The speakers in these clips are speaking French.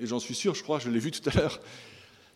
et j'en suis sûr, je crois, je l'ai vu tout à l'heure,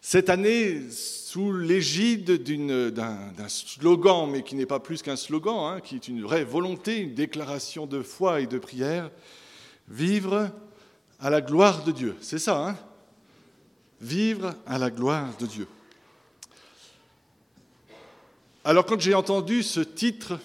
cette année, sous l'égide d'un slogan, mais qui n'est pas plus qu'un slogan, hein, qui est une vraie volonté, une déclaration de foi et de prière, vivre à la gloire de Dieu. C'est ça, hein? Vivre à la gloire de Dieu. Alors quand j'ai entendu ce titre,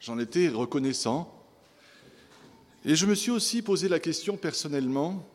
j'en étais reconnaissant. Et je me suis aussi posé la question personnellement,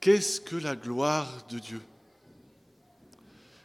qu'est-ce que la gloire de Dieu?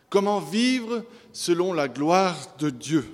Comment vivre selon la gloire de Dieu?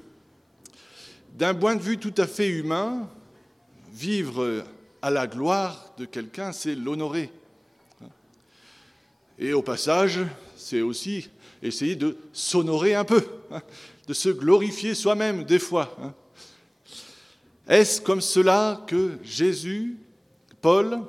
D'un point de vue tout à fait humain, vivre à la gloire de quelqu'un, c'est l'honorer. Et au passage, c'est aussi essayer de s'honorer un peu, de se glorifier soi-même des fois. Est-ce comme cela que Jésus, Paul,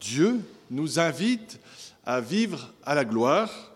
Dieu nous invite à vivre à la gloire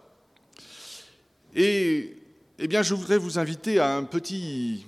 Et eh bien, je voudrais vous inviter à un petit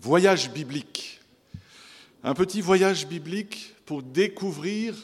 voyage biblique. Un petit voyage biblique pour découvrir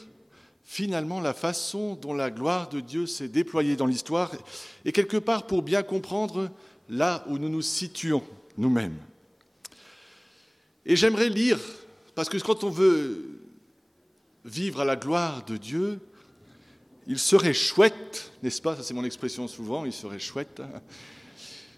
finalement la façon dont la gloire de Dieu s'est déployée dans l'histoire et quelque part pour bien comprendre là où nous nous situons nous-mêmes. Et j'aimerais lire, parce que quand on veut vivre à la gloire de Dieu, il serait chouette, n'est-ce pas, ça c'est mon expression souvent, il serait chouette,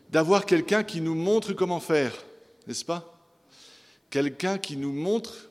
d'avoir quelqu'un qui nous montre comment faire, n'est-ce pas? Quelqu'un qui nous montre,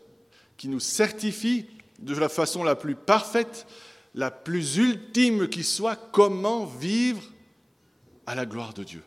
qui nous certifie de la façon la plus parfaite, la plus ultime qui soit, comment vivre à la gloire de Dieu.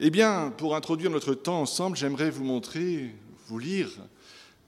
Eh bien, pour introduire notre temps ensemble, j'aimerais vous montrer, vous lire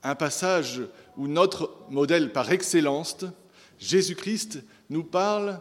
un passage où notre modèle par excellence, Jésus-Christ, nous parle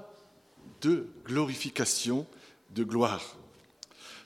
de glorification, de gloire.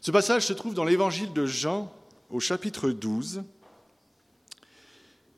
Ce passage se trouve dans l'évangile de Jean au chapitre 12,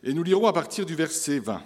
et nous lirons à partir du verset 20.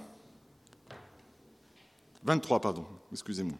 23, pardon, excusez-moi.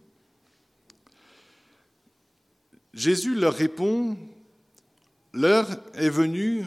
Jésus leur répond, L'heure est venue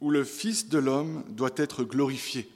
où le Fils de l'homme doit être glorifié.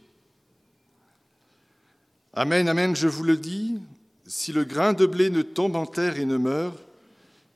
Amen, amen, je vous le dis, si le grain de blé ne tombe en terre et ne meurt,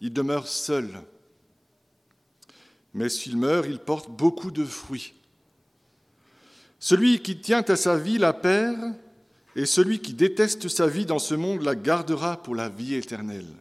il demeure seul. Mais s'il meurt, il porte beaucoup de fruits. Celui qui tient à sa vie la perd, et celui qui déteste sa vie dans ce monde la gardera pour la vie éternelle.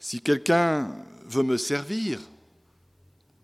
Si quelqu'un veut me servir,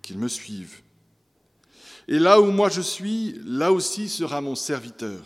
qu'il me suive. Et là où moi je suis, là aussi sera mon serviteur.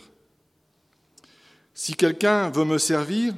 Si quelqu'un veut me servir,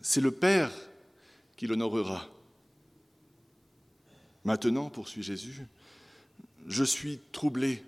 c'est le Père qui l'honorera. Maintenant, poursuit Jésus, je suis troublé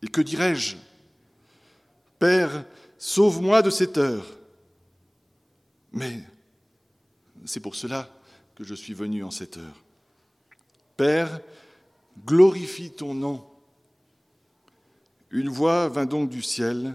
et que dirais-je? Père, sauve-moi de cette heure. Mais c'est pour cela que je suis venu en cette heure. Père, glorifie ton nom. Une voix vint donc du ciel.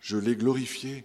Je l'ai glorifié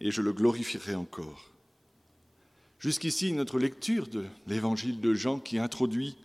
et je le glorifierai encore. Jusqu'ici, notre lecture de l'évangile de Jean qui introduit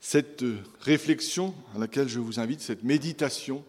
cette réflexion à laquelle je vous invite, cette méditation,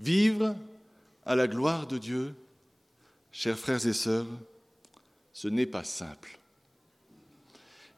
vivre à la gloire de Dieu, chers frères et sœurs, ce n'est pas simple.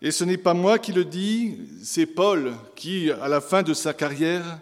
Et ce n'est pas moi qui le dis, c'est Paul qui, à la fin de sa carrière,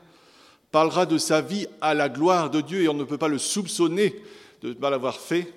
parlera de sa vie à la gloire de Dieu, et on ne peut pas le soupçonner de ne pas l'avoir fait.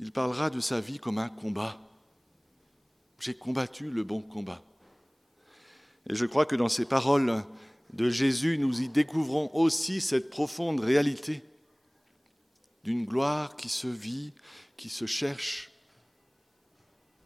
Il parlera de sa vie comme un combat. J'ai combattu le bon combat. Et je crois que dans ces paroles de Jésus, nous y découvrons aussi cette profonde réalité d'une gloire qui se vit, qui se cherche,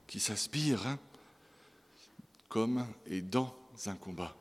qui s'aspire, hein, comme et dans un combat.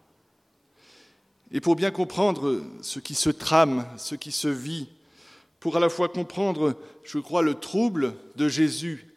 Et pour bien comprendre ce qui se trame, ce qui se vit, pour à la fois comprendre, je crois, le trouble de Jésus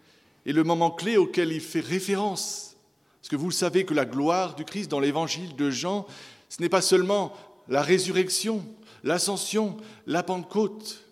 et le moment clé auquel il fait référence, parce que vous savez que la gloire du Christ dans l'évangile de Jean, ce n'est pas seulement la résurrection, l'ascension, la Pentecôte.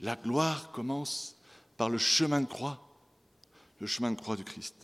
La gloire commence par le chemin de croix, le chemin de croix du Christ.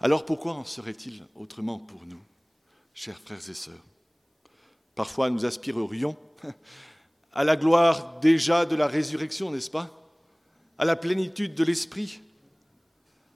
Alors pourquoi en serait-il autrement pour nous, chers frères et sœurs? Parfois nous aspirerions à la gloire déjà de la résurrection, n'est-ce pas? À la plénitude de l'Esprit,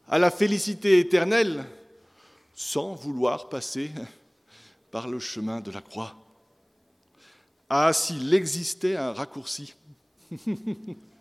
à la félicité éternelle, sans vouloir passer par le chemin de la croix. Ah, s'il existait un raccourci,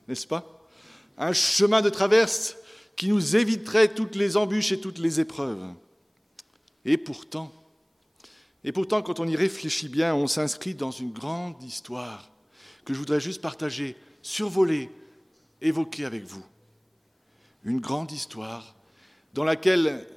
n'est-ce pas? Un chemin de traverse qui nous éviterait toutes les embûches et toutes les épreuves. Et pourtant, et pourtant, quand on y réfléchit bien, on s'inscrit dans une grande histoire que je voudrais juste partager, survoler, évoquer avec vous. Une grande histoire dans laquelle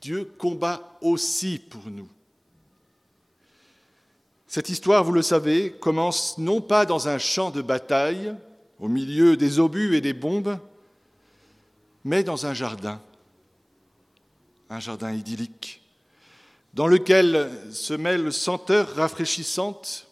Dieu combat aussi pour nous. Cette histoire, vous le savez, commence non pas dans un champ de bataille, au milieu des obus et des bombes, mais dans un jardin, un jardin idyllique, dans lequel se mêle senteur rafraîchissante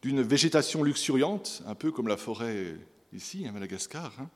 d'une végétation luxuriante, un peu comme la forêt ici à Madagascar. Hein.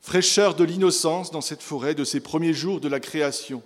Fraîcheur de l'innocence dans cette forêt de ces premiers jours de la création.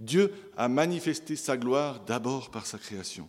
Dieu a manifesté sa gloire d'abord par sa création.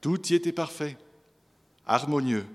Tout y était parfait, harmonieux.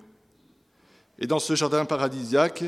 Et dans ce jardin paradisiaque,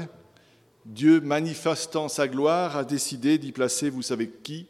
Dieu, manifestant sa gloire, a décidé d'y placer, vous savez qui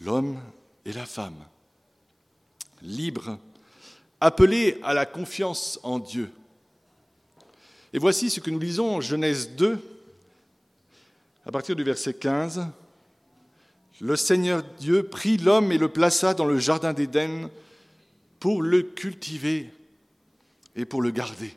L'homme et la femme, libres, appelés à la confiance en Dieu. Et voici ce que nous lisons en Genèse 2, à partir du verset 15. Le Seigneur Dieu prit l'homme et le plaça dans le jardin d'Éden pour le cultiver et pour le garder.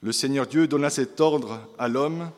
Le Seigneur Dieu donna cet ordre à l'homme,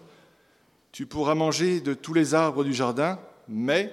tu pourras manger de tous les arbres du jardin, mais,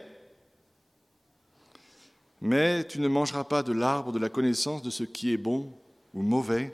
tu ne mangeras pas de l'arbre de la connaissance de ce qui est bon ou mauvais,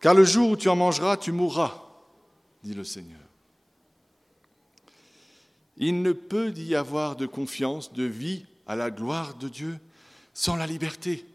car le jour où tu en mangeras, tu mourras, dit le Seigneur. Il ne peut y avoir de confiance, de vie à la gloire de Dieu sans la liberté.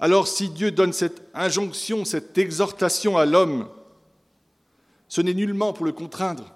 Alors si Dieu donne cette injonction, cette exhortation à l'homme, ce n'est nullement pour le contraindre,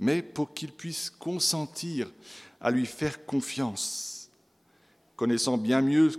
mais pour qu'il puisse consentir à lui faire confiance, connaissant bien mieux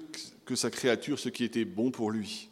que sa créature ce qui était bon pour lui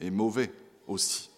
et mauvais aussi.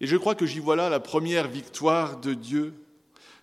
Et je crois que j'y vois là la première victoire de Dieu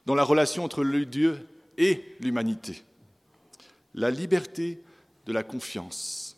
dans la relation entre le Dieu et l'humanité. La liberté de la confiance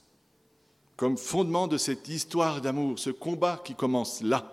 comme fondement de cette histoire d'amour, ce combat qui commence là.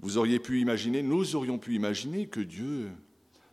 Vous auriez pu imaginer, nous aurions pu imaginer que Dieu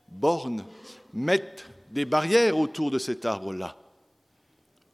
borne, mette des barrières autour de cet arbre-là,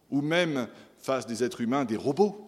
ou même fasse des êtres humains des robots,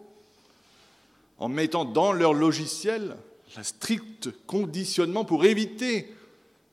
en mettant dans leur logiciel un strict conditionnement pour éviter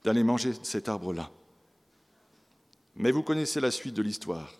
d'aller manger cet arbre-là. Mais vous connaissez la suite de l'histoire.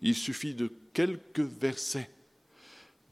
Il suffit de quelques versets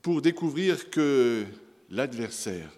pour découvrir que l'adversaire,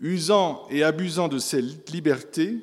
usant et abusant de cette liberté,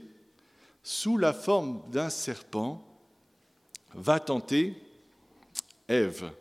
sous la forme d'un serpent, va tenter Ève.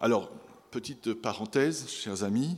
Alors, petite parenthèse, chers amis,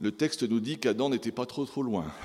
le texte nous dit qu'Adam n'était pas trop trop loin.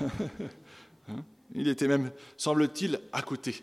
Hein Il était même, semble-t-il, à côté.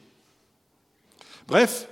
Bref,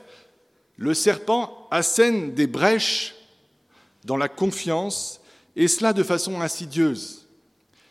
le serpent assène des brèches dans la confiance, et cela de façon insidieuse.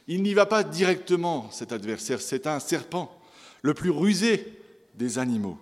Il n'y va pas directement, cet adversaire, c'est un serpent, le plus rusé des animaux.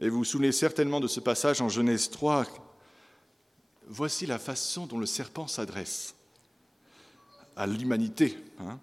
Et vous vous souvenez certainement de ce passage en Genèse 3. Voici la façon dont le serpent s'adresse à l'humanité. Hein.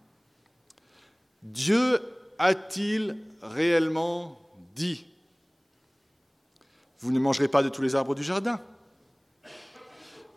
Dieu a-t-il réellement dit vous ne mangerez pas de tous les arbres du jardin?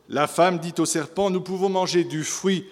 La femme dit au serpent, nous pouvons manger du fruit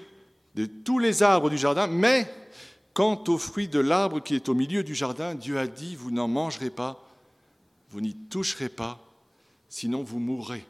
de tous les arbres du jardin, mais quant au fruit de l'arbre qui est au milieu du jardin, Dieu a dit, vous n'en mangerez pas, vous n'y toucherez pas, sinon vous mourrez.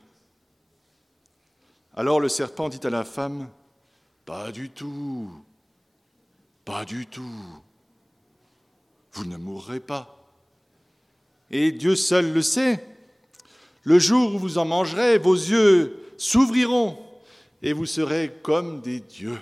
Alors le serpent dit à la femme, pas du tout, pas du tout, vous ne mourrez pas. Et Dieu seul le sait. Le jour où vous en mangerez, vos yeux s'ouvriront et vous serez comme des dieux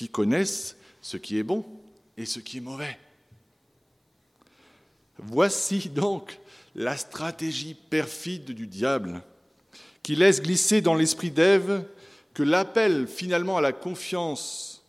qui connaissent ce qui est bon et ce qui est mauvais. Voici donc la stratégie perfide du diable qui laisse glisser dans l'esprit d'Ève que l'appel finalement à la confiance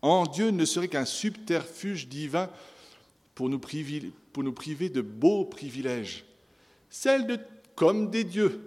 en Dieu ne serait qu'un subterfuge divin pour nous, priver, de beaux privilèges, celle de comme des dieux,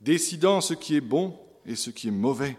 décidant ce qui est bon et ce qui est mauvais.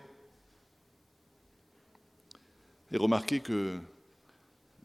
Et remarquez que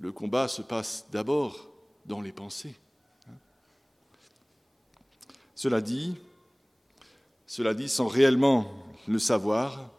le combat se passe d'abord dans les pensées. Cela dit, cela dit, sans réellement le savoir,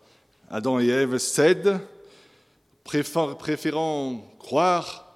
Adam et Ève cèdent, préférant croire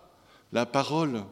la parole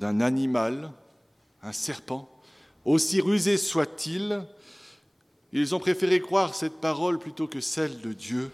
d'un animal, un serpent, aussi rusé soit-il, ils ont préféré croire cette parole plutôt que celle de Dieu,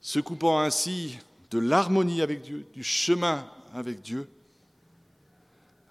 se coupant ainsi de l'harmonie avec Dieu, du chemin avec Dieu,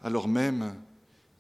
alors même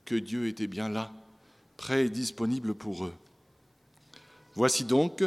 que Dieu était bien là, prêt et disponible pour eux. Voici donc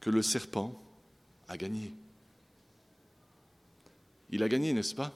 que le serpent a gagné. Il a gagné, n'est-ce pas?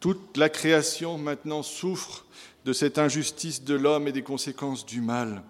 Toute la création maintenant souffre de cette injustice de l'homme et des conséquences du mal.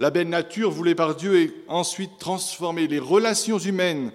La belle nature voulée par Dieu est ensuite transformée. Les relations humaines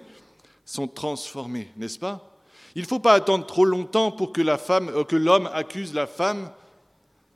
sont transformées, n'est-ce pas? Il ne faut pas attendre trop longtemps pour que euh, que l'homme accuse la femme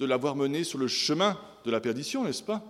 de l'avoir menée sur le chemin de la perdition, n'est-ce pas?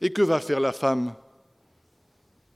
Et que va faire la femme?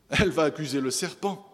Elle va accuser le serpent.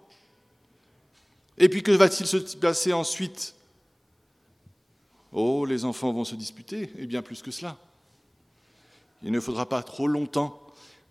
Et puis que va-t-il se passer ensuite? Oh, les enfants vont se disputer, et bien plus que cela. Il ne faudra pas trop longtemps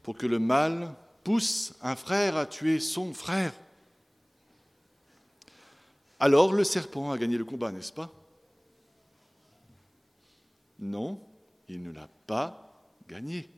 pour que le mal pousse un frère à tuer son frère. Alors le serpent a gagné le combat, n'est-ce pas? Non, il ne l'a pas gagné.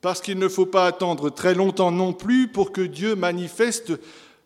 Parce qu'il ne faut pas attendre très longtemps non plus pour que Dieu manifeste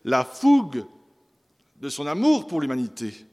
la fougue de son amour pour l'humanité,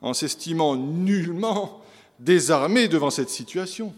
en s'estimant nullement désarmé devant cette situation.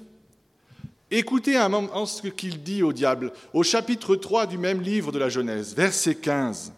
Écoutez un moment ce qu'il dit au diable au chapitre 3 du même livre de la Genèse, verset 15.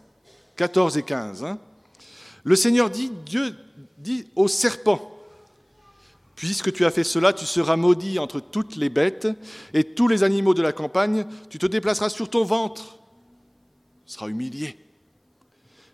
14 et 15. Hein. Le Seigneur dit, Dieu dit au serpent, Puisque tu as fait cela, tu seras maudit entre toutes les bêtes et tous les animaux de la campagne, tu te déplaceras sur ton ventre, tu seras humilié,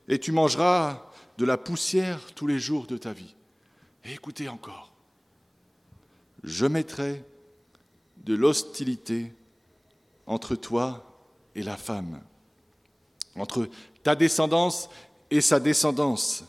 et tu mangeras de la poussière tous les jours de ta vie. Écoutez encore, je mettrai de l'hostilité entre toi et la femme, entre ta descendance et sa descendance.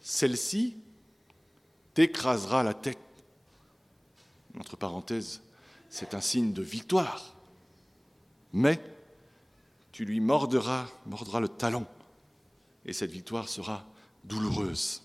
Celle-ci t'écrasera la tête. Entre parenthèses, c'est un signe de victoire. Mais tu lui mordras, le talon, et cette victoire sera douloureuse.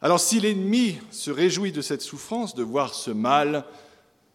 Alors si l'ennemi se réjouit de cette souffrance, de voir ce mal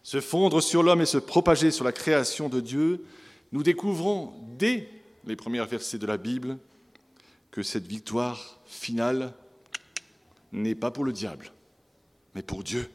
se fondre sur l'homme et se propager sur la création de Dieu, nous découvrons dès les premiers versets de la Bible que cette victoire finale n'est pas pour le diable, mais pour Dieu.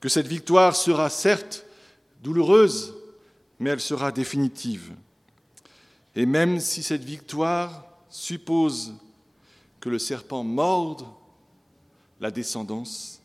Que cette victoire sera certes douloureuse, mais elle sera définitive. Et même si cette victoire suppose que le serpent morde la descendance,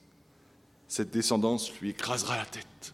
cette descendance lui écrasera la tête.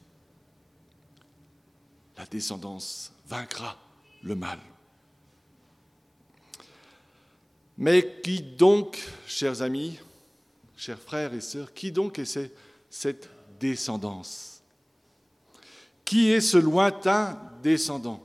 La descendance vaincra le mal. Mais qui donc, chers amis, chers frères et sœurs, qui donc est cette descendance? Qui est ce lointain descendant?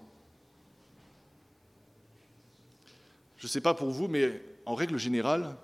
Je ne sais pas pour vous, mais en règle générale,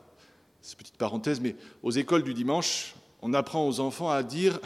c'est petite parenthèse, mais aux écoles du dimanche, on apprend aux enfants à dire,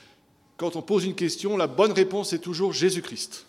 quand on pose une question, la bonne réponse est toujours Jésus-Christ,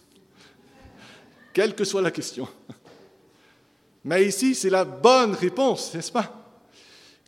quelle que soit la question. Mais ici, c'est la bonne réponse, n'est-ce pas?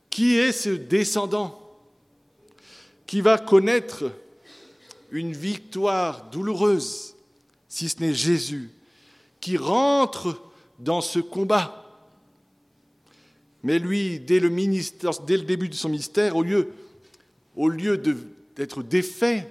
Qui est ce descendant qui va connaître une victoire douloureuse, si ce n'est Jésus, qui rentre dans ce combat? Mais lui, dès le, début de son ministère, au lieu, au lieu d'être défait,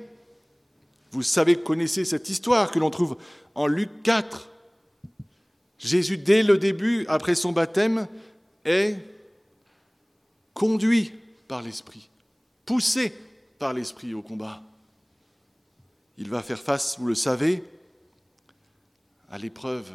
vous savez, connaissez cette histoire que l'on trouve en Luc 4, Jésus, dès le début, après son baptême, est conduit par l'Esprit, poussé par l'Esprit au combat. Il va faire face, vous le savez, à l'épreuve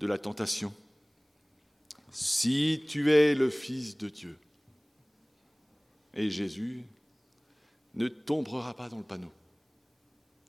de la tentation. Si tu es le Fils de Dieu, et Jésus ne tombera pas dans le panneau.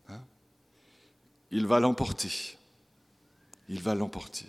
Hein? Il va l'emporter. Il va l'emporter.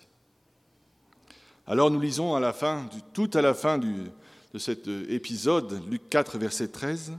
Alors nous lisons à la fin, tout à la fin de cet épisode, Luc 4, verset 13.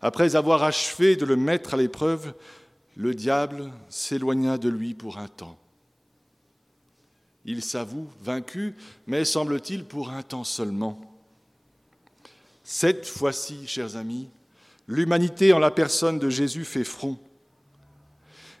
Après avoir achevé de le mettre à l'épreuve, le diable s'éloigna de lui pour un temps. Il s'avoue vaincu, mais semble-t-il pour un temps seulement. Cette fois-ci, chers amis, l'humanité en la personne de Jésus fait front.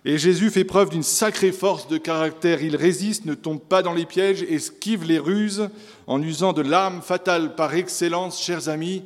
Et Jésus fait preuve d'une sacrée force de caractère. Il résiste, ne tombe pas dans les pièges, esquive les ruses en usant de l'arme fatale par excellence, chers amis,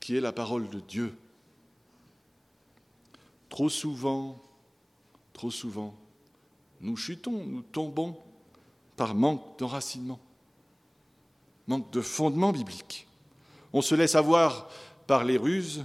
qui est la parole de Dieu. Trop souvent, trop souvent, nous chutons, nous tombons par manque d'enracinement, manque de fondement biblique. On se laisse avoir par les ruses,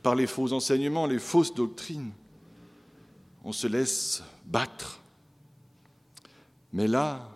par les faux enseignements, les fausses doctrines. On se laisse battre. Mais là,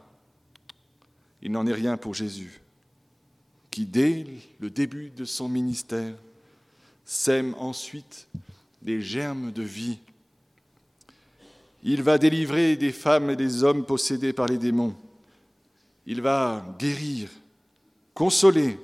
il n'en est rien pour Jésus, qui dès le début de son ministère sème ensuite des germes de vie. Il va délivrer des femmes et des hommes possédés par les démons. Il va guérir, consoler,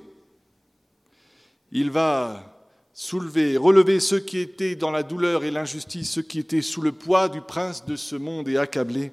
il va soulever, relever ceux qui étaient dans la douleur et l'injustice, ceux qui étaient sous le poids du prince de ce monde et accablés.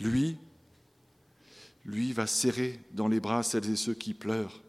Lui, lui va serrer dans les bras celles et ceux qui pleurent.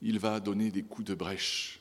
Il va donner des coups de brèche.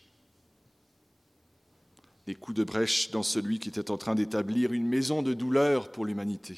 Des coups de brèche dans celui qui était en train d'établir une maison de douleur pour l'humanité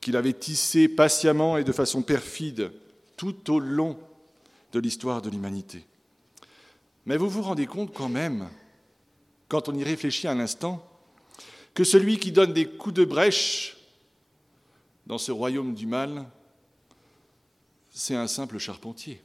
qu'il avait tissé patiemment et de façon perfide tout au long de l'histoire de l'humanité. Mais vous vous rendez compte quand même, quand on y réfléchit un instant, que celui qui donne des coups de brèche dans ce royaume du mal, c'est un simple charpentier.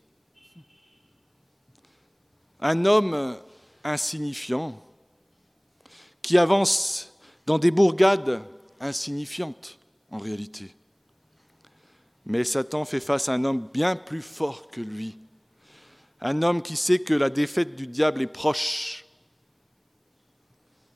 Un homme insignifiant qui avance dans des bourgades insignifiantes en réalité. Mais Satan fait face à un homme bien plus fort que lui, un homme qui sait que la défaite du diable est proche.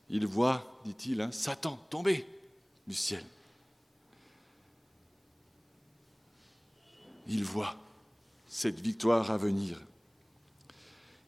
Il voit, dit-il, hein, Satan tomber du ciel. Il voit cette victoire à venir.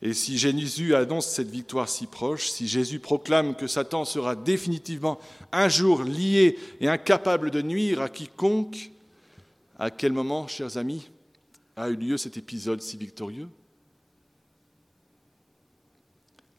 Et si Jésus annonce cette victoire si proche, si Jésus proclame que Satan sera définitivement un jour lié et incapable de nuire à quiconque, à quel moment, chers amis, a eu lieu cet épisode si victorieux?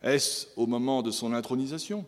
Est-ce au moment de son intronisation?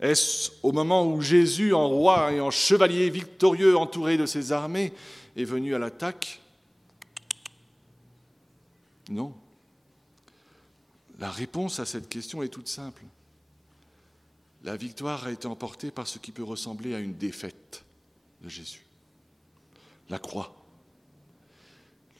Est-ce au moment où Jésus, en roi et en chevalier victorieux entouré de ses armées, est venu à l'attaque? Non. La réponse à cette question est toute simple. La victoire a été emportée par ce qui peut ressembler à une défaite de Jésus. La croix.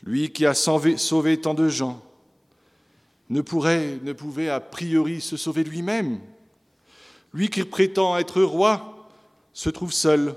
Lui qui a sauvé tant de gens ne, pourrait, ne pouvait a priori se sauver lui-même. Lui qui prétend être roi se trouve seul.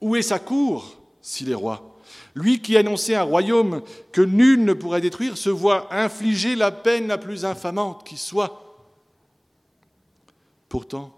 Où est sa cour s'il est roi? Lui qui annonçait un royaume que nul ne pourrait détruire se voit infliger la peine la plus infamante qui soit. Pourtant,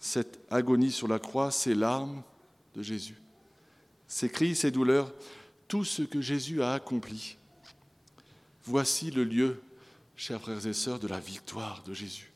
cette agonie sur la croix, ces larmes de Jésus, ces cris, ces douleurs, tout ce que Jésus a accompli. Voici le lieu, chers frères et sœurs, de la victoire de Jésus,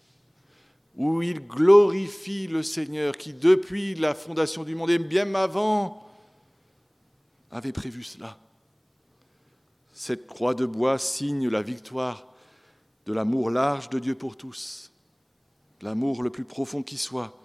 où il glorifie le Seigneur qui, depuis la fondation du monde et bien avant avait prévu cela. Cette croix de bois signe la victoire de l'amour large de Dieu pour tous, l'amour le plus profond qui soit,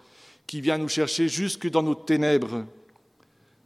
qui vient nous chercher jusque dans nos ténèbres.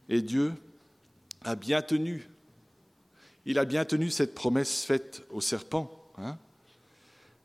Et Dieu a bien tenu, il a bien tenu cette promesse faite au serpent. Hein.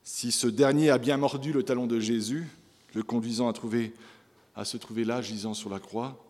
Si ce dernier a bien mordu le talon de Jésus, le conduisant à, se trouver là, gisant sur la croix,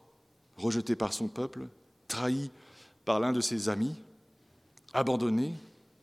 rejeté par son peuple, trahi par l'un de ses amis, abandonné,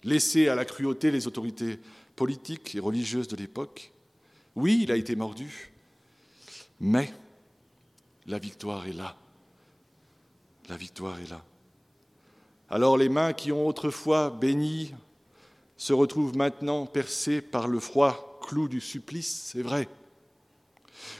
laissé à la cruauté les autorités politiques et religieuses de l'époque, oui, il a été mordu, mais la victoire est là. La victoire est là. Alors les mains qui ont autrefois béni se retrouvent maintenant percées par le froid clou du supplice, c'est vrai.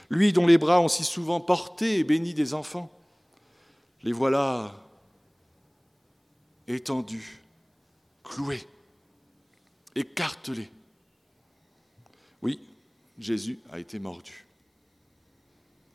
Lui dont les bras ont si souvent porté et béni des enfants, les voilà étendus, cloués, écartelés. Oui, Jésus a été mordu.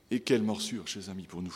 Et quelle morsure, chers amis, pour nous.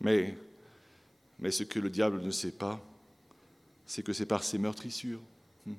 Mais, mais ce que le diable ne sait pas, c'est que c'est par ses meurtrissures, hmm,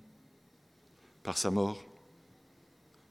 par sa mort,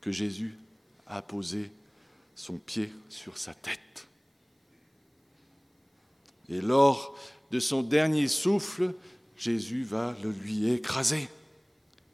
que Jésus a posé son pied sur sa tête. Et lors de son dernier souffle, Jésus va le lui écraser.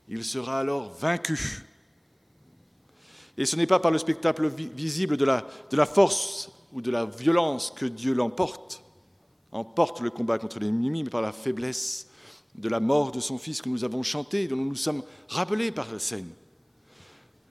Il sera alors vaincu. Et ce n'est pas par le spectacle visible de la, force ou de la violence que Dieu l'emporte, emporte le combat contre l'ennemi, mais par la faiblesse de la mort de son Fils que nous avons chanté et dont nous nous sommes rappelés par la scène.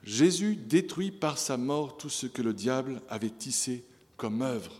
Jésus détruit par sa mort tout ce que le diable avait tissé comme œuvre.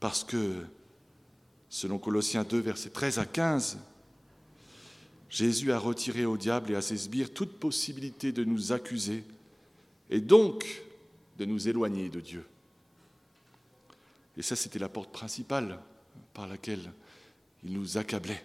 Parce que, selon Colossiens 2, versets 13 à 15, Jésus a retiré au diable et à ses sbires toute possibilité de nous accuser et donc de nous éloigner de Dieu. Et ça, c'était la porte principale par laquelle il nous accablait,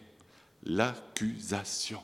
l'accusation.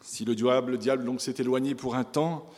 Si le diable, le diable donc s'est éloigné pour un temps,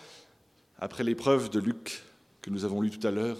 après l'épreuve de Luc que nous avons lue tout à l'heure,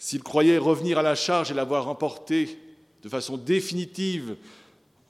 s'il croyait revenir à la charge et l'avoir remporté de façon définitive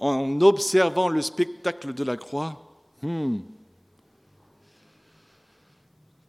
en observant le spectacle de la croix, hmm,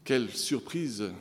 quelle surprise,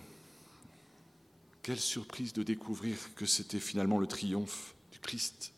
quelle surprise de découvrir que c'était finalement le triomphe du Christ.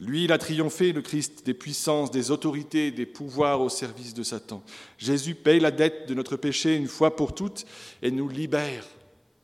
Lui, il a triomphé, le Christ, des puissances, des autorités, des pouvoirs au service de Satan. Jésus paye la dette de notre péché une fois pour toutes et nous libère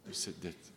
de cette dette.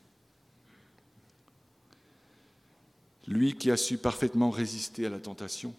Lui qui a su parfaitement résister à la tentation,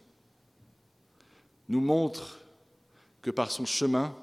nous montre que par son chemin,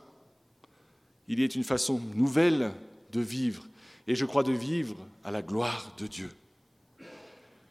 il y a une façon nouvelle de vivre, et je crois de vivre à la gloire de Dieu.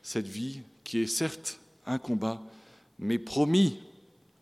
Cette vie qui est certes un combat, mais promis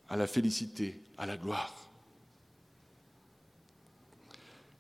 à la félicité, à la gloire.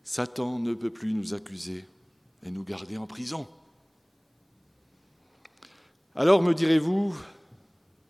Satan ne peut plus nous accuser et nous garder en prison. Alors me direz-vous,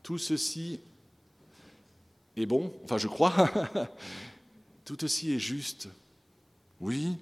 tout ceci est bon, enfin je crois, tout ceci est juste. Oui,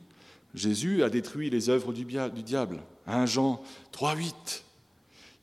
Jésus a détruit les œuvres du, diable. 1 Jean 3, 8.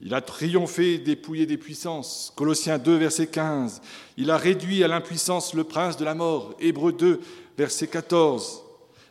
Il a triomphé, dépouillé des puissances. Colossiens 2, verset 15. Il a réduit à l'impuissance le prince de la mort. Hébreux 2, verset 14.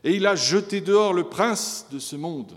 Et il a jeté dehors le prince de ce monde.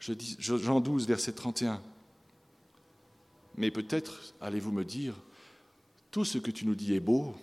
Jean 12, verset 31. Mais peut-être allez-vous me dire, tout ce que tu nous dis est beau.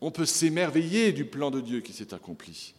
On peut s'émerveiller du plan de Dieu qui s'est accompli.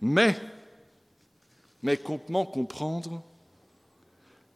Mais, mais comment comprendre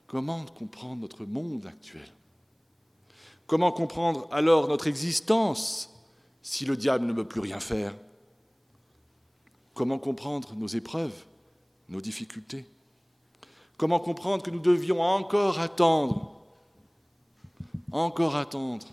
Comment comprendre notre monde actuel? Comment comprendre alors notre existence si le diable ne veut plus rien faire? Comment comprendre nos épreuves, nos difficultés? Comment comprendre que nous devions encore attendre encore attendre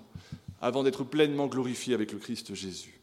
avant d'être pleinement glorifié avec le Christ Jésus.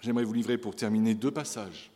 J'aimerais vous livrer pour terminer deux passages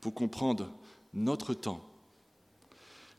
pour comprendre notre temps.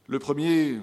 Le premier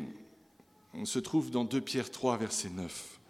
se trouve dans 2 Pierre 3, verset 9.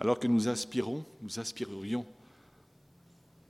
Alors que nous aspirons, nous aspirerions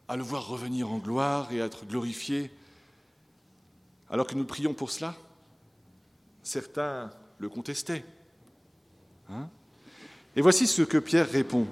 à le voir revenir en gloire et à être glorifié, alors que nous prions pour cela, certains le contestait. Hein? Et voici ce que Pierre répond.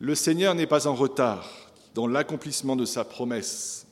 Le Seigneur n'est pas en retard dans l'accomplissement de sa promesse,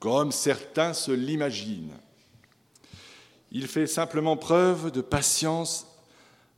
comme certains se l'imaginent. Il fait simplement preuve de patience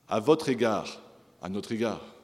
à votre égard, à notre égard,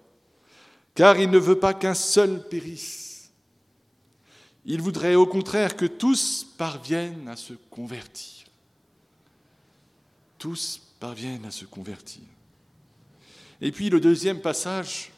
car il ne veut pas qu'un seul périsse. Il voudrait au contraire que tous parviennent à se convertir. Tous parviennent à se convertir. Et puis le deuxième passage,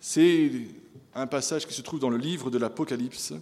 c'est un passage qui se trouve dans le livre de l'Apocalypse,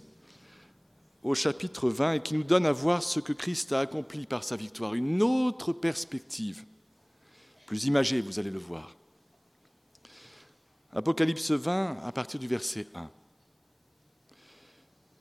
au chapitre 20, et qui nous donne à voir ce que Christ a accompli par sa victoire, une autre perspective, plus imagée, vous allez le voir. Apocalypse 20, à partir du verset 1.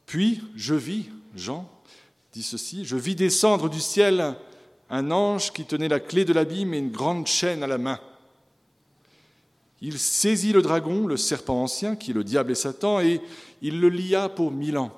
Puis je vis, Jean je vis descendre du ciel un ange qui tenait la clé de l'abîme et une grande chaîne à la main. Il saisit le dragon, le serpent ancien, qui est le diable et Satan, et il le lia pour mille ans.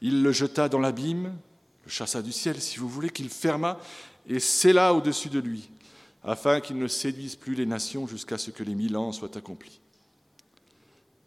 Il le jeta dans l'abîme, le chassa du ciel, si vous voulez, qu'il ferma et scella au-dessus de lui, afin qu'il ne séduise plus les nations jusqu'à ce que les mille ans soient accomplis.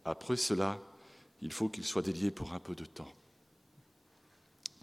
Après cela, il faut qu'il soit délié pour un peu de temps.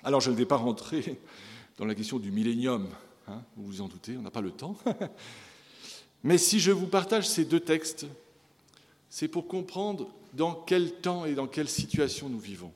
Alors je ne vais pas rentrer dans la question du millénium, hein, vous vous en doutez, on n'a pas le temps. Mais si je vous partage ces deux textes, c'est pour comprendre dans quel temps et dans quelle situation nous vivons.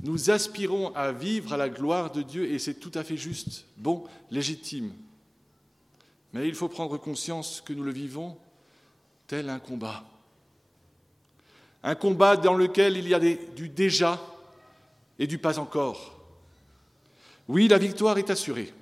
Nous aspirons à vivre à la gloire de Dieu et c'est tout à fait juste, bon, légitime. Mais il faut prendre conscience que nous le vivons tel un combat. Un combat dans lequel il y a du déjà et du pas encore. Oui, la victoire est assurée.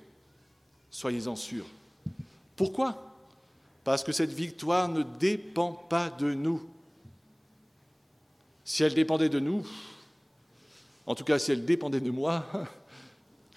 Soyez-en sûrs. Pourquoi? Parce que cette victoire ne dépend pas de nous. Si elle dépendait de nous, en tout cas si elle dépendait de moi,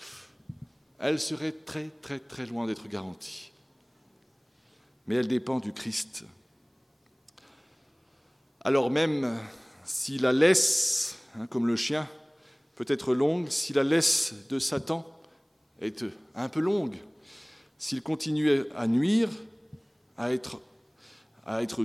elle serait très très très loin d'être garantie. Mais elle dépend du Christ. Alors même si la laisse, hein, comme le chien, peut être longue, si la laisse de Satan est un peu longue, s'il continue à nuire, à être, à être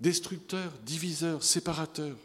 destructeur, diviseur, séparateur.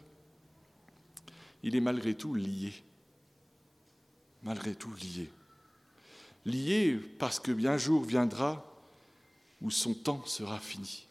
Il est malgré tout lié. Malgré tout lié. Lié parce que bien jour viendra où son temps sera fini.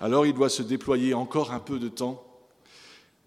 Alors il doit se déployer encore un peu de temps.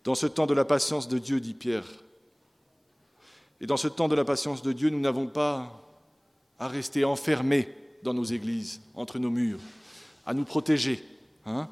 Dans ce temps de la patience de Dieu, dit Pierre. Et dans ce temps de la patience de Dieu, nous n'avons pas à rester enfermés dans nos églises, entre nos murs, à nous protéger, hein,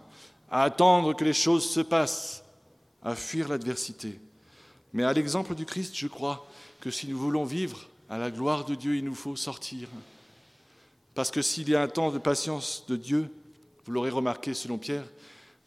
à attendre que les choses se passent, à fuir l'adversité. Mais à l'exemple du Christ, je crois que si nous voulons vivre à la gloire de Dieu, il nous faut sortir. Parce que s'il y a un temps de patience de Dieu, vous l'aurez remarqué selon Pierre,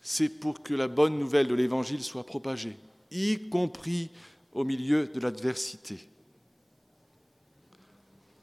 c'est pour que la bonne nouvelle de l'Évangile soit propagée, y compris au milieu de l'adversité.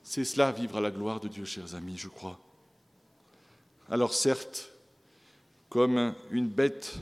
C'est cela, vivre à la gloire de Dieu, chers amis, je crois. Alors certes, comme une bête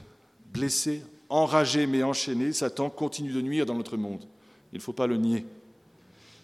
blessée, enragée mais enchaînée, Satan continue de nuire dans notre monde. Il ne faut pas le nier.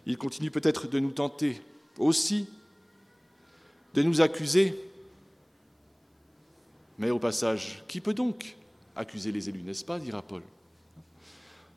Il continue peut-être de nous tenter aussi, de nous accuser. Mais au passage, qui peut donc accuser les élus, n'est-ce pas dira Paul?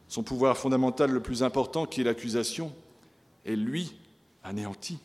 Son pouvoir fondamental le plus important, qui est l'accusation, est lui anéanti.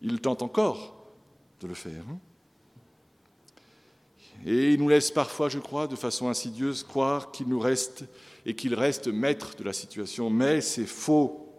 Il tente encore de le faire. Hein. Et il nous laisse parfois, je crois, de façon insidieuse, croire qu'il nous reste et qu'il reste maître de la situation. Mais c'est faux.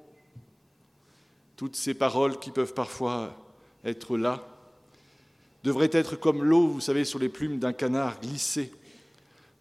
Toutes ces paroles qui peuvent parfois être là devraient être comme l'eau, vous savez, sur les plumes d'un canard glissé.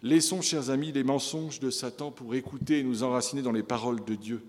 Laissons, chers amis, les mensonges de Satan pour écouter et nous enraciner dans les paroles de Dieu.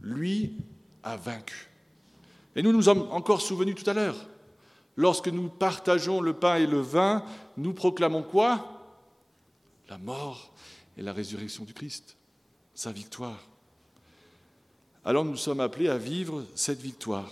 Lui a vaincu. Et nous nous sommes encore souvenus tout à l'heure. Lorsque nous partageons le pain et le vin, nous proclamons quoi? La mort et la résurrection du Christ, sa victoire. Alors nous sommes appelés à vivre cette victoire.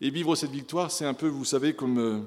Et vivre cette victoire, c'est un peu, vous savez, comme euh,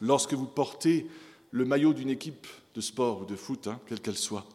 lorsque vous portez le maillot d'une équipe de sport ou de foot, hein, quelle qu'elle soit.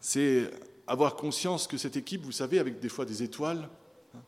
C'est avoir conscience que cette équipe, vous savez, avec des fois des étoiles, hein,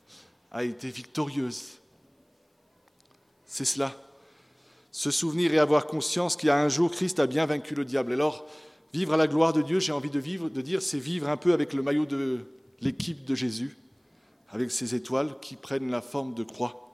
a été victorieuse. C'est cela. Se souvenir et avoir conscience qu'il y a un jour, Christ a bien vaincu le diable. Alors, vivre à la gloire de Dieu, j'ai envie de vivre, de dire, c'est vivre un peu avec le maillot de l'équipe de Jésus, avec ces étoiles qui prennent la forme de croix.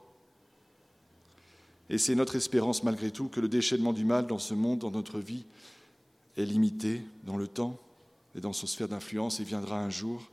Et c'est notre espérance malgré tout que le déchaînement du mal dans ce monde, dans notre vie, est limité dans le temps et dans son sphère d'influence et viendra un jour,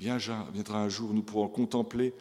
viendra un jour où nous pourrons contempler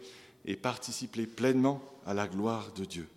et participer pleinement à la gloire de Dieu.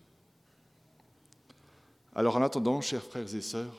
Alors en attendant, chers frères et sœurs,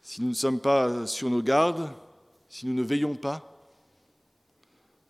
si nous ne sommes pas sur nos gardes, si nous ne veillons pas,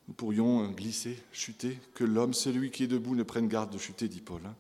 nous pourrions glisser, chuter, que l'homme, celui qui est debout, ne prenne garde de chuter, dit Paul. Hein.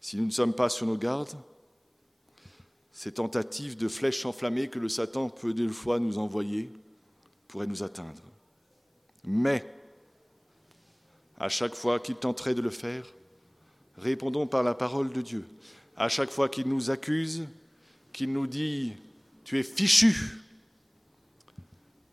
Si nous ne sommes pas sur nos gardes, ces tentatives de flèches enflammées que le Satan peut des fois nous envoyer pourraient nous atteindre. Mais, à chaque fois qu'il tenterait de le faire, répondons par la parole de Dieu. À chaque fois qu'il nous accuse, qu'il nous dit Tu es fichu,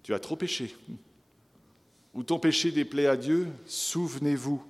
tu as trop péché, ou ton péché déplaît à Dieu, souvenez-vous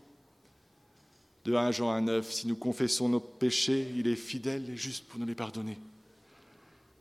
de 1 Jean 1,9 Si nous confessons nos péchés, il est fidèle et juste pour nous les pardonner.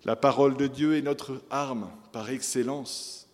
La parole de Dieu est notre arme par excellence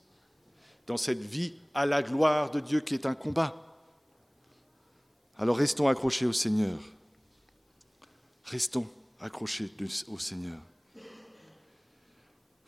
dans cette vie à la gloire de Dieu qui est un combat. Alors restons accrochés au Seigneur. Restons accrochés au Seigneur.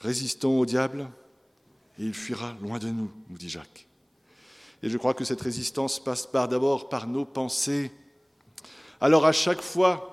Résistons au diable et il fuira loin de nous, nous dit Jacques. Et je crois que cette résistance passe par d'abord par nos pensées. Alors à chaque fois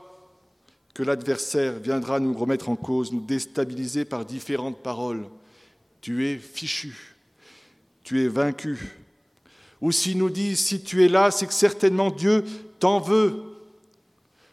que l'adversaire viendra nous remettre en cause, nous déstabiliser par différentes paroles, tu es fichu, tu es vaincu. Ou s'il nous dit, si tu es là, c'est que certainement Dieu t'en veut.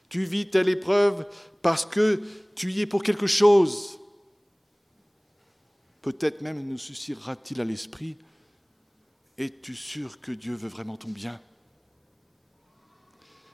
Tu vis telle épreuve parce que tu y es pour quelque chose. Peut-être même nous suscitera-t-il à l'esprit es-tu sûr que Dieu veut vraiment ton bien?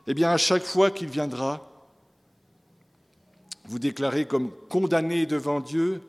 Eh bien, à chaque fois qu'il viendra, vous déclarez comme condamné devant Dieu,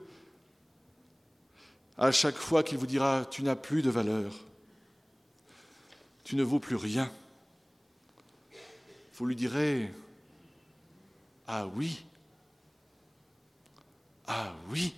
à chaque fois qu'il vous dira Tu n'as plus de valeur, tu ne vaux plus rien, vous lui direz Ah oui, ah oui.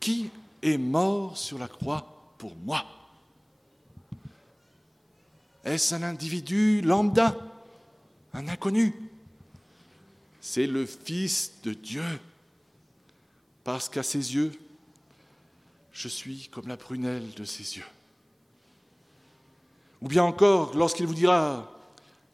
Qui est mort sur la croix pour moi. Est-ce un individu lambda, un inconnu? C'est le Fils de Dieu, parce qu'à ses yeux, je suis comme la prunelle de ses yeux. Ou bien encore, lorsqu'il vous dira,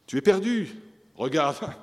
tu es perdu, regarde,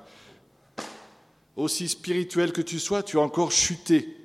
aussi spirituel que tu sois, tu as encore chuté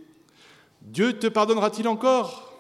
Dieu te pardonnera-t-il encore?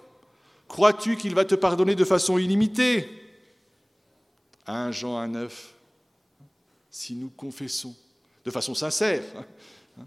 Crois-tu qu'il va te pardonner de façon illimitée? 1 Jean 1,9 Si nous confessons de façon sincère, hein,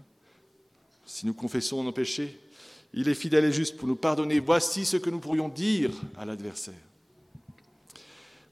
si nous confessons nos péchés, il est fidèle et juste pour nous pardonner. Voici ce que nous pourrions dire à l'adversaire.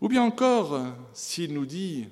Ou bien encore, s'il nous dit,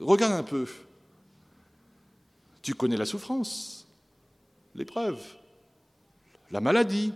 regarde un peu, tu connais la souffrance, l'épreuve, la maladie.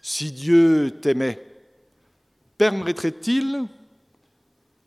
Si Dieu t'aimait, permettrait-il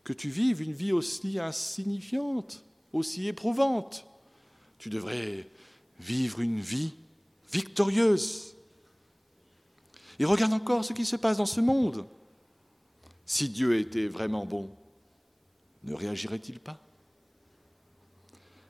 que tu vives une vie aussi insignifiante, aussi éprouvante? Tu devrais vivre une vie victorieuse. Et regarde encore ce qui se passe dans ce monde. Si Dieu était vraiment bon, ne réagirait-il pas?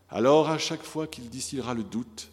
Alors à chaque fois qu'il distillera le doute,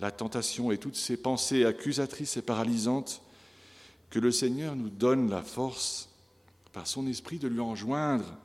la tentation et toutes ces pensées accusatrices et paralysantes, que le Seigneur nous donne la force, par son esprit, de lui enjoindre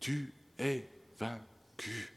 Tu es vaincu.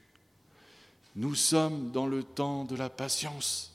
Nous sommes dans le temps de la patience.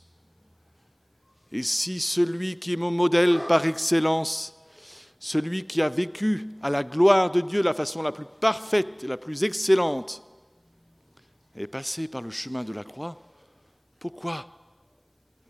Et si celui qui est mon modèle par excellence, celui qui a vécu à la gloire de Dieu la façon la plus parfaite et la plus excellente, est passé par le chemin de la croix, pourquoi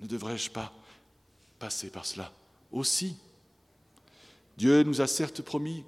ne devrais-je pas passer par cela aussi? Dieu nous a certes promis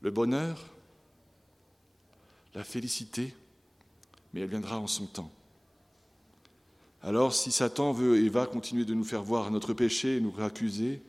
le bonheur, la félicité, mais elle viendra en son temps. Alors si Satan veut et va continuer de nous faire voir notre péché et nous accuser,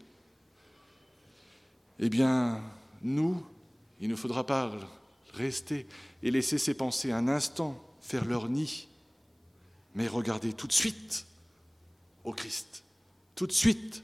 eh bien, nous, il ne faudra pas rester et laisser ces pensées un instant faire leur nid, mais regarder tout de suite au Christ, tout de suite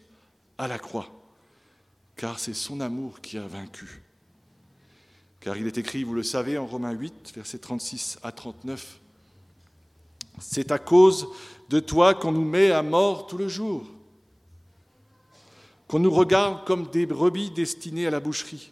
à la croix, car c'est son amour qui a vaincu. Car il est écrit, vous le savez, en Romains 8, versets 36 à 39, C'est à cause de toi qu'on nous met à mort tout le jour, qu'on nous regarde comme des brebis destinées à la boucherie.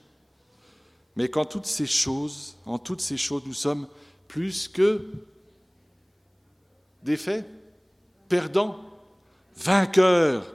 Mais qu'en toutes ces choses, en toutes ces choses, nous sommes plus que défaits, perdants, vainqueurs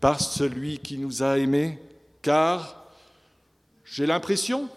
par celui qui nous a aimés, car j'ai l'impression,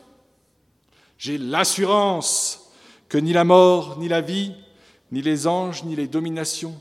j'ai l'assurance que ni la mort, ni la vie, ni les anges, ni les dominations,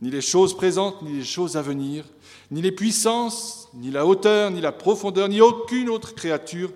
ni les choses présentes, ni les choses à venir, ni les puissances, ni la hauteur, ni la profondeur, ni aucune autre créature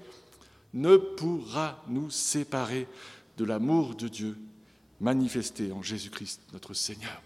ne pourra nous séparer de l'amour de Dieu manifesté en Jésus-Christ notre Seigneur.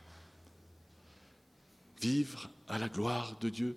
Vivre à la gloire de Dieu,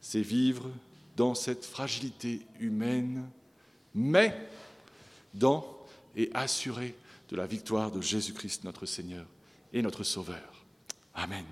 c'est vivre dans cette fragilité humaine, mais dans et assuré de la victoire de Jésus-Christ notre Seigneur et notre Sauveur. Amen.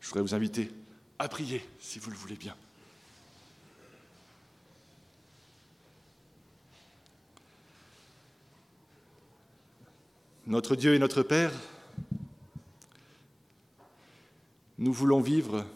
Je voudrais vous inviter à prier si vous le voulez bien. Notre Dieu et notre Père, nous voulons vivre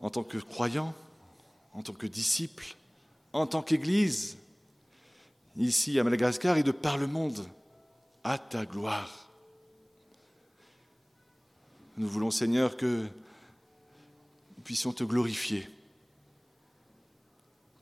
en tant que croyants, en tant que disciples, en tant qu'Église, ici à Madagascar et de par le monde, à ta gloire. Nous voulons, Seigneur, que nous puissions te glorifier,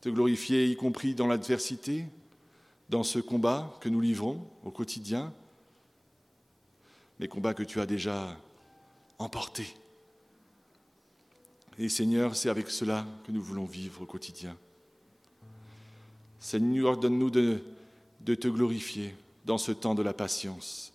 te glorifier y compris dans l'adversité, dans ce combat que nous livrons au quotidien, les combats que tu as déjà emportés. Et Seigneur, c'est avec cela que nous voulons vivre au quotidien. Seigneur, donne-nous de, de te glorifier dans ce temps de la patience,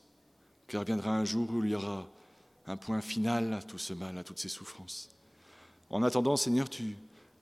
car viendra un jour où il y aura un point final à tout ce mal, à toutes ces souffrances. En attendant, Seigneur, tu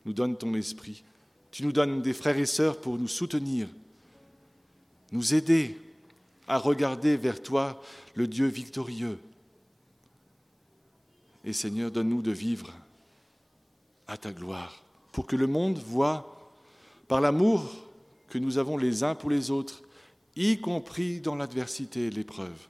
nous donnes ton esprit, tu nous donnes des frères et sœurs pour nous soutenir nous aider à regarder vers toi, le Dieu victorieux. Et Seigneur, donne-nous de vivre à ta gloire, pour que le monde voie, par l'amour que nous avons les uns pour les autres, y compris dans l'adversité et l'épreuve,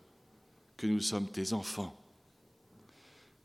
que nous sommes tes enfants.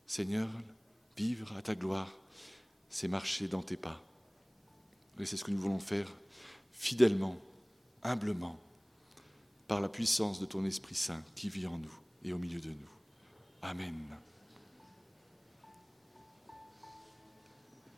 Seigneur, vivre à ta gloire, c'est marcher dans tes pas. Et c'est ce que nous voulons faire fidèlement, humblement par la puissance de ton Esprit Saint qui vit en nous et au milieu de nous. Amen.